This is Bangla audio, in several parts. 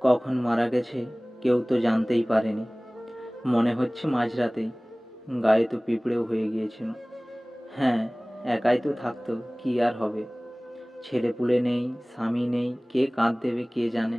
কখন মারা গেছে কেউ তো জানতেই পারেনি। মনে হচ্ছে মাঝরাতেই গায়ে তো পিঁপড়েও হয়ে গিয়েছিল। হ্যাঁ একাই তো থাকতো, কি আর হবে? ছেলেপুলে নেই, স্বামী নেই, কে কাঁধ দেবে, কে জানে?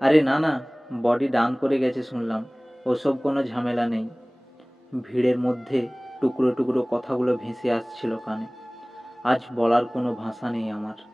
আরে না না, বডি ডান করে গেছে শুনলাম, ওসব কোনো ঝামেলা নেই। ভিড়ের মধ্যে টুকরো টুকরো কথাগুলো ভেসে আসছিল কানে। আজ বলার কোনো ভাষা নেই আমার।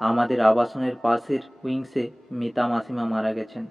আমাদের আবাসনের পাশের উইংসে মিতা মাসিমা মারা গেছেন।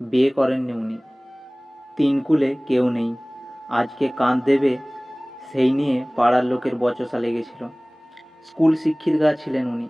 বিয়ে করেননি উনি। তিন কুলে কেউ নেই। আজকে কাঁদ দেবে সেই নিয়ে পাড়ার লোকের বচসা লেগেছিল। স্কুল শিক্ষিকা ছিলেন উনি।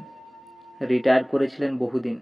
রিটায়ার করেছিলেন বহুদিন।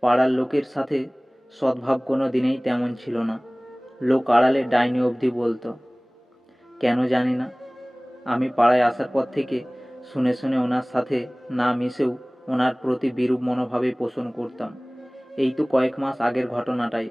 পাড়ার লোকের সাথে সদ্ভাব কোনো দিনেই তেমন ছিল না। লোক আড়ালে ডাইনি অবধি বলতো, কেন জানি না। আমি পাড়ায় আসার পর থেকে শুনে শুনে ওনার সাথে না মিশেও ওনার প্রতি বিরূপ মনোভাবে পোষণ করতাম। এই তো কয়েক মাস আগের ঘটনাটাই।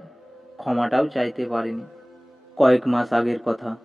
ক্ষমাটাও চাইতে পারিনি। কয়েক মাস আগের কথা।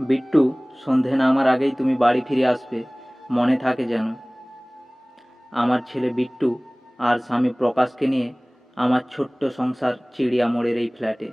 বিট্টু, সন্ধে নামার আগেই তুমি বাড়ি ফিরে আসবে। মনে থাকে যেন। আমার ছেলে বিট্টু আর স্বামী প্রকাশকে নিয়ে আমার ছোট্ট সংসার চিড়িয়া মোড়ের এই ফ্ল্যাটে।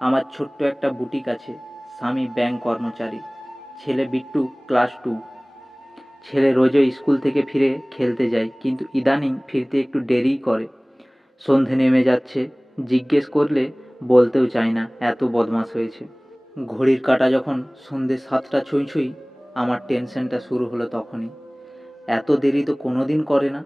আমার ছোট্ট একটা বুটিক আছে, স্বামী ব্যাংক কর্মচারী। ছেলে বিট্টু ক্লাস টু। ছেলে রোজও স্কুল থেকে ফিরে খেলতে যায়, কিন্তু ইদানিং ফিরতে একটু দেরিই করে। সন্ধে নেমে যাচ্ছে, জিজ্ঞেস করলে বলতেও চায় না, এত বদমাস হয়েছে। ঘড়ির কাঁটা যখন সন্ধে সাতটা ছুঁই ছুঁই আমার টেনশনটা শুরু হলো তখনই। এত দেরি তো কোনো দিন করে না,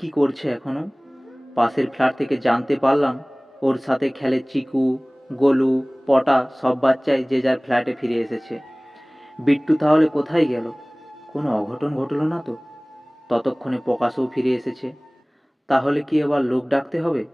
কি করছে এখনও পাশের ফ্ল্যাট থেকে জানতে পারলাম, ওর সাথে খেলে চিকু, গোলু, পটা সব বাচ্চাই যে যার ফ্ল্যাটে ফিরে এসেছে। বিট্টু তাহলে কোথায় গেল? কোনো অঘটন ঘটলো না তো? ততক্ষণে প্রকাশও ফিরে এসেছে। তাহলে কি এবার লোক ডাকতে হবে?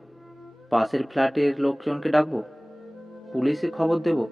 পাশের ফ্ল্যাটের লোকজনকে ডাকবো? পুলিশে খবর দেব?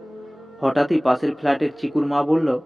হঠাৎই পাশের ফ্ল্যাটের চিকুর মা বলল,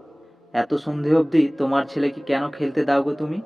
এত সন্ধে অবধি তোমার ছেলেকে কেন খেলতে দাও গো তুমি?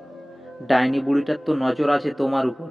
ডাইনি বুড়িটার তো নজর আছে তোমার উপর।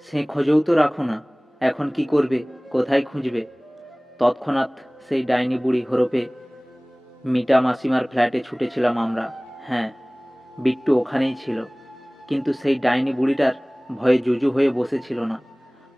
সে খোঁজেও তো রাখো না। এখন কি করবে? কোথায় খুঁজবে? তৎক্ষণাৎ সেই ডাইনি বুড়ি হরপে, মিটা মাসিমার ফ্ল্যাটে ছুটেছিলাম আমরা। হ্যাঁ বিট্টু ওখানেই ছিল। কিন্তু সেই ডাইনি বুড়িটার ভয়ে জুজু হয়ে বসেছিল না।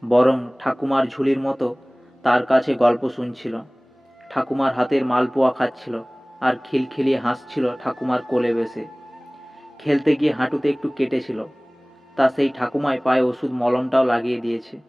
বরং ঠাকুমার ঝুলির মতো তার কাছে গল্প শুনছিল। ঠাকুমার হাতের মালপোয়া খাচ্ছিল আর খিলখিলিয়ে হাসছিল ঠাকুমার কোলে বেসে খেলতে গিয়ে হাঁটুতে একটু কেটেছিল। তা সেই ঠাকুমায় পায়ে ওষুধ মলমটাও লাগিয়ে দিয়েছে।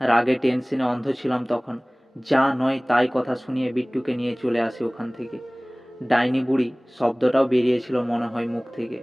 রাগে টেনশনে অন্ধ ছিলাম তখন। যা নয় তাই কথা শুনিয়ে বিট্টুকে নিয়ে চলে আসে ওখান থেকে। ডাইনি বুড়ি শব্দটাও বেরিয়েছিল মনে হয় মুখ থেকে।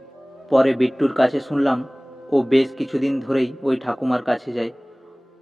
পরে বিট্টুর কাছে শুনলাম, ও বেশ কিছুদিন ধরেই ওই ঠাকুমার কাছে যায়।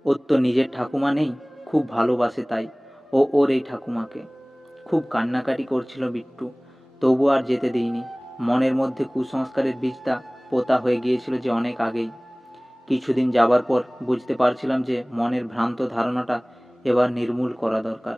ওর তো নিজের ঠাকুমা নেই, খুব ভালোবাসে তাই। ও ওর এই ঠাকুমাকে। খুব কান্নাকাটি করছিল বিট্টু। তবু আর যেতে দিইনি। মনের মধ্যে কুসংস্কারের বীজটা পোতা হয়ে গিয়েছিল যে অনেক আগেই। কিছুদিন যাবার পর বুঝতে পারছিলাম যে মনের ভ্রান্ত ধারণাটা এবার নির্মূল করা দরকার।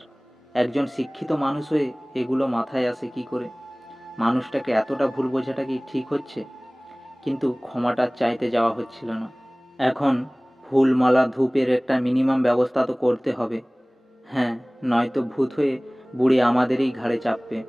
একজন শিক্ষিত মানুষ হয়ে এগুলো মাথায় আসে কি করে? মানুষটাকে এতটা ভুল বোঝাটা কি ঠিক হচ্ছে? কিন্তু ক্ষমাটা চাইতে যাওয়া হচ্ছিল না। এখন ফুলমালা, ধূপের একটা মিনিমাম ব্যবস্থা তো করতে হবে। হ্যাঁ নয়তো ভূত হয়ে বুড়ি আমাদেরই ঘাড়ে চাপবে।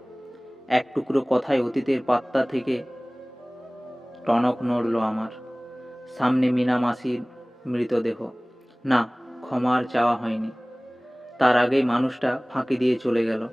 এক টুকরো কথায় অতীতের পাত্তা থেকে টনক নড়ল আমার। সামনে মিনা মাসির মৃতদেহ। না ক্ষমা আর চাওয়া হয়নি। তার আগেই মানুষটা ফাঁকি দিয়ে চলে গেল।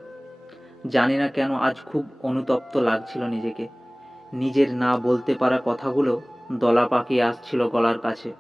জানি না কেন আজ খুব অনুতপ্ত লাগছিল নিজেকে। নিজের না বলতে পারা কথাগুলো দলা পাকিয়ে আসছিল গলার কাছে।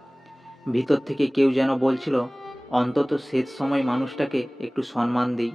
ভিতর থেকে কেউ যেন বলছিল, অন্তত শেষ সময় মানুষটাকে একটু সম্মান দিই।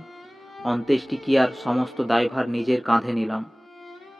অন্ত্যেষ্টি কি আর সমস্ত দায়ভার নিজের কাঁধে নিলাম।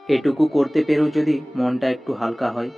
এটুকু করতে পেরেও যদি মনটা একটু হালকা হয়।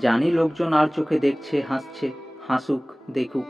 জানি লোকজন আর চোখে দেখছে, হাসছে, হাসুক, দেখুক।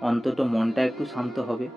অন্তত মনটা একটু শান্ত হবে।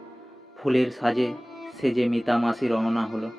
ফুলের সাজে সেজে মিতা মাসি রওনা হলো।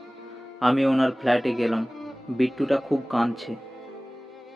আমি ওনার ফ্ল্যাটে গেলাম। বিট্টুটা খুব কাঁদছে।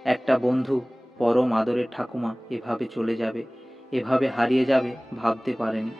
একটা বন্ধু পরম আদরের ঠাকুমা এভাবে চলে যাবে, এভাবে হারিয়ে যাবে ভাবতে পারেনি।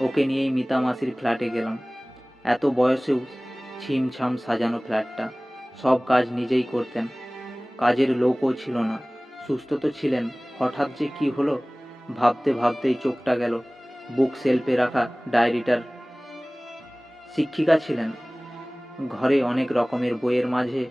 ওকে নিয়েই মিতা মাসির ফ্ল্যাটে গেলাম। এত বয়সেও ছিমছাম সাজানো ফ্ল্যাটটা। সব কাজ নিজেই করতেন। কাজের লোকও ছিল না। সুস্থ তো ছিলেন। হঠাৎ যে কি হলো, ভাবতে ভাবতেই চোখটা গেল। বুক সেলফে রাখা ডায়েরিটার শিক্ষিকা ছিলেন। ঘরে অনেক রকমের বইয়ের মাঝে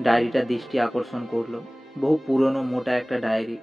ডায়েরিটা দৃষ্টি আকর্ষণ করল। বহু পুরনো মোটা একটা ডায়েরি।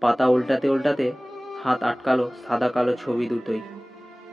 পাতা উল্টাতে উল্টাতে হাত আটকালো সাদা কালো ছবি দুটোই।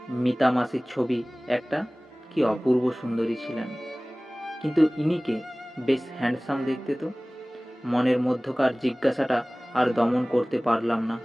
মিতা মাসির ছবি একটা। কি অপূর্ব সুন্দরী ছিলেন। কিন্তু ইনিকে বেশ হ্যান্ডসাম দেখতে তো। মনের মধ্যকার জিজ্ঞাসাটা আর দমন করতে পারলাম না।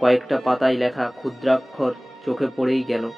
কয়েকটা পাতায় লেখা ক্ষুদ্রাক্ষর চোখে পড়েই গেল।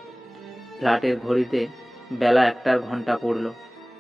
ফ্ল্যাটের ঘড়িতে বেলা একটার ঘণ্টা পড়ল।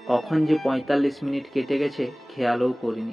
কখন যে পঁয়তাল্লিশ মিনিট কেটে গেছে, খেয়ালও করিনি।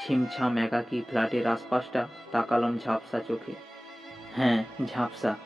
ছিমছাম একাকী ফ্ল্যাটের আশপাশটা তাকালাম ঝাপসা চোখে। হ্যাঁ ঝাপসা।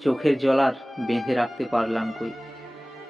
চোখের জল আর বেঁধে রাখতে পারলাম কই?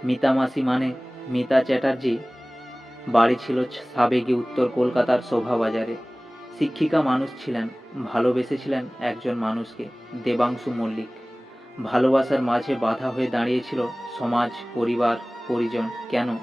মিতা মাসি মানে মিতা চ্যাটার্জি? বাড়ি ছিল সাবেকি উত্তর কলকাতার শোভাবাজারে। শিক্ষিকা মানুষ ছিলেন, ভালোবেসেছিলেন একজন মানুষকে, দেবাংশু মল্লিক। ভালোবাসার মাঝে বাধা হয়ে দাঁড়িয়েছিল সমাজ, পরিবার, পরিজন। কেন?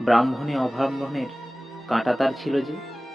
ব্রাহ্মণে অব্রাহ্মণের কাঁটাতার ছিল যে,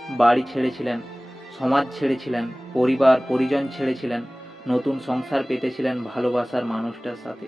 বাড়ি ছেড়েছিলেন, সমাজ ছেড়েছিলেন, পরিবার, পরিজন ছেড়েছিলেন, নতুন সংসার পেতেছিলেন ভালোবাসার মানুষটার সাথে।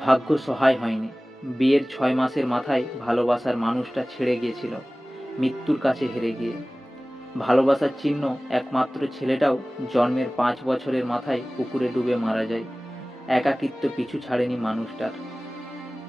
ভাগ্য সহায় হয়নি। বিয়ের ছয় মাসের মাথায় ভালোবাসার মানুষটা ছেড়ে গিয়েছিল, মৃত্যুর কাছে হেরে গিয়ে। ভালোবাসার চিহ্ন একমাত্র ছেলেটাও জন্মের পাঁচ বছরের মাথায় পুকুরে ডুবে মারা যায়। একাকিত্ব পিছু ছাড়েনি মানুষটার।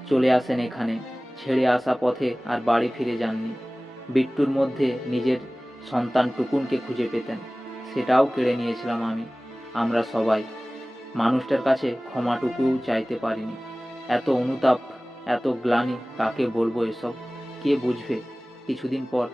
চলে আসেন এখানে, ছেড়ে আসা পথে আর বাড়ি ফিরে যাননি। বিট্টুর মধ্যে নিজের সন্তান টুকুনকে খুঁজে পেতেন। সেটাও কেড়ে নিয়েছিলাম আমি, আমরা সবাই। মানুষটার কাছে ক্ষমাটুকুও চাইতে পারিনি। এত অনুতাপ, এত গ্লানি, কাকে বলব এসব? কে বুঝবে? কিছুদিন পর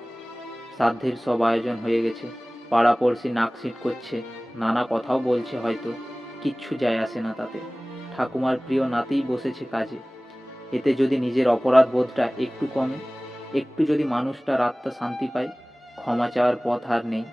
শ্রাদ্ধের সব আয়োজন হয়ে গেছে। পাড়াপড়শি নাকশিট করছে নানা কথাও বলছে হয়তো। কিচ্ছু যায় আসে না তাতে। ঠাকুমার প্রিয় নাতেই বসেছে কাজে। এতে যদি নিজের অপরাধ বোধটা একটু কমে, একটু যদি মানুষটার আত্মা শান্তি পায়, ক্ষমা চাওয়ার পথ আর নেই।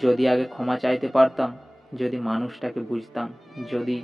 যদি আগে ক্ষমা চাইতে পারতাম, যদি মানুষটাকে বুঝতাম, যদি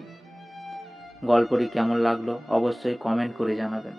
গল্পটি কেমন লাগল অবশ্যই কমেন্ট করে জানাবেন।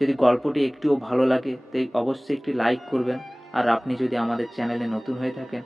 যদি গল্পটি একটুও ভালো লাগে, তাই অবশ্যই একটি লাইক করবেন। আর আপনি যদি আমাদের চ্যানেলে নতুন হয়ে থাকেন,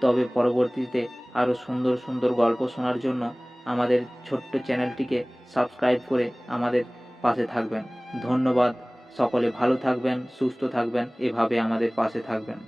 তবে পরবর্তীতে আরও সুন্দর সুন্দর গল্প শোনার জন্য আমাদের ছোট্ট চ্যানেলটিকে সাবস্ক্রাইব করে আমাদের পাশে থাকবেন। ধন্যবাদ। সকলে ভালো থাকবেন, সুস্থ থাকবেন, এভাবে আমাদের পাশে থাকবেন।